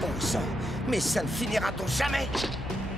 Bon sang, mais ça ne finira-t-on jamais.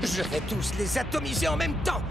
Je vais tous les atomiser en même temps.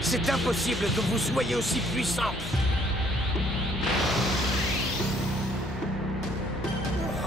C'est impossible que vous soyez aussi puissant.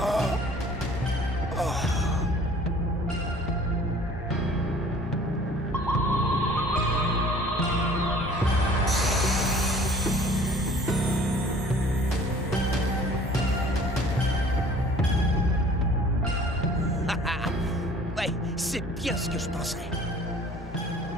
Ouais, c'est bien ce que je pensais.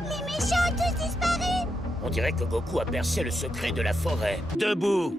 Les méchants ont tous disparu On dirait que Goku a percé le secret de la forêt. Debout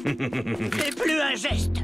Et plus un geste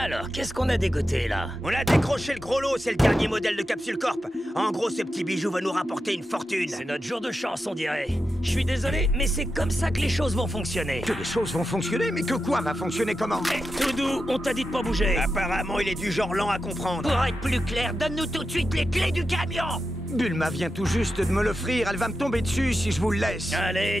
Alors, qu'est-ce qu'on a dégoté, là On a décroché le gros lot, c'est le dernier modèle de Capsule Corp. En gros, ce petit bijou va nous rapporter une fortune. C'est notre jour de chance, on dirait. Je suis désolé, mais c'est comme ça que les choses vont fonctionner. Que les choses vont fonctionner, mais que quoi va fonctionner comment Eh, tout doux, on t'a dit de pas bouger. Apparemment, il est du genre lent à comprendre. Pour être plus clair, donne-nous tout de suite les clés du camion Bulma vient tout juste de me l'offrir, elle va me tomber dessus si je vous le laisse. Allez,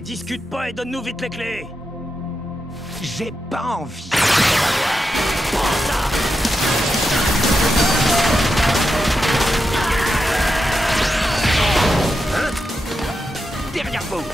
discute pas et donne-nous vite les clés J'ai pas envie. Derrière vous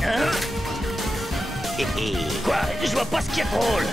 hé Quoi? Je vois pas ce qui est drôle.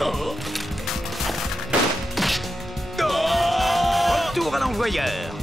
Oh! Retour à l'envoyeur.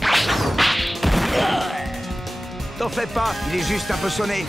T'en fais pas, il est juste un peu sonné.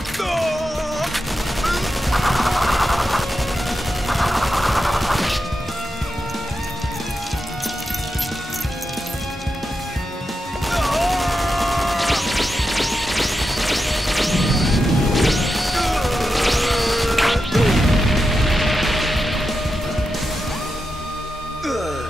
Goku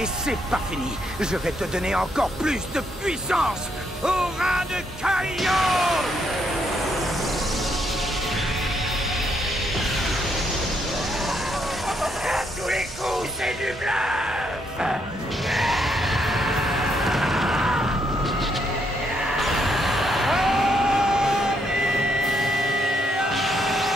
Et c'est pas fini. Je vais te donner encore plus de puissance. Aura de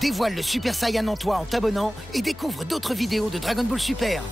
Dévoile le Super Saiyan en toi en t'abonnant et découvre d'autres vidéos de Dragon Ball Super.